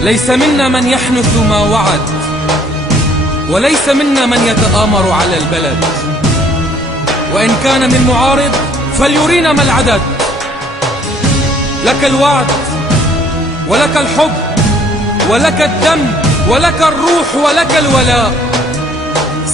ليس منا من يحنث ما وعد وليس منا من يتآمر على البلد. وإن كان من معارض فليرينا ما العدد. لك الوعد ولك الحب ولك الدم ولك الروح ولك الولاء.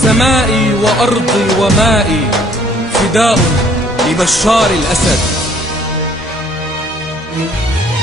سمائي وأرضي ومائي فداء لبشار الأسد.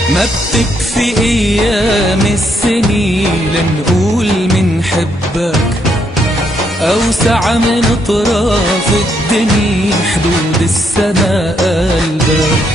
ما بتكفي أيام حدود السماء قلبك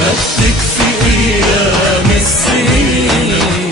ما بتكفي أيام السنين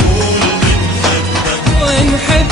ونحبك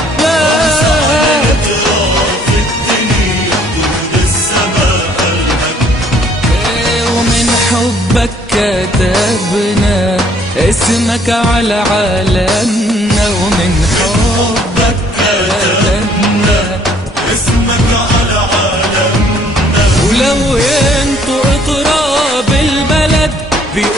ومن حبك كتبنا اسمك على عالمنا ومن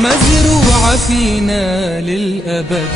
مزروعة فينا للأبد.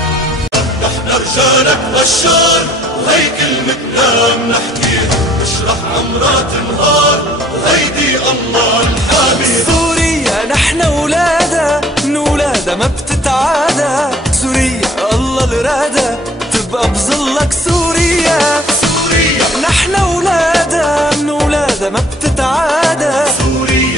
إحنا رجالك بشار وهي كلمتنا بنحكيها اشرح عمرات نهار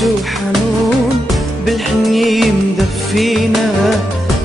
شو حنون بالحنية مدفينا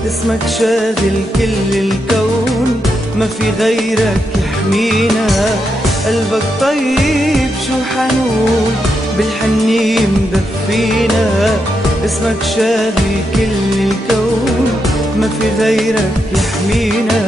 اسمك شاغل كل الكون ما في غيرك يحمينا. قلبك طيب شو حنون بالحنية مدفينا اسمك شاغل كل الكون ما في غيرك يحمينا.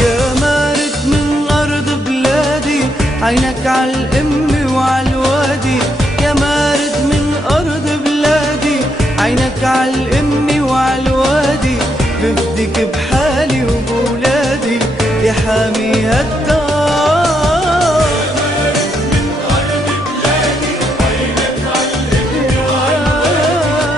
يا مارد من أرض بلادي عينك عالأم दिख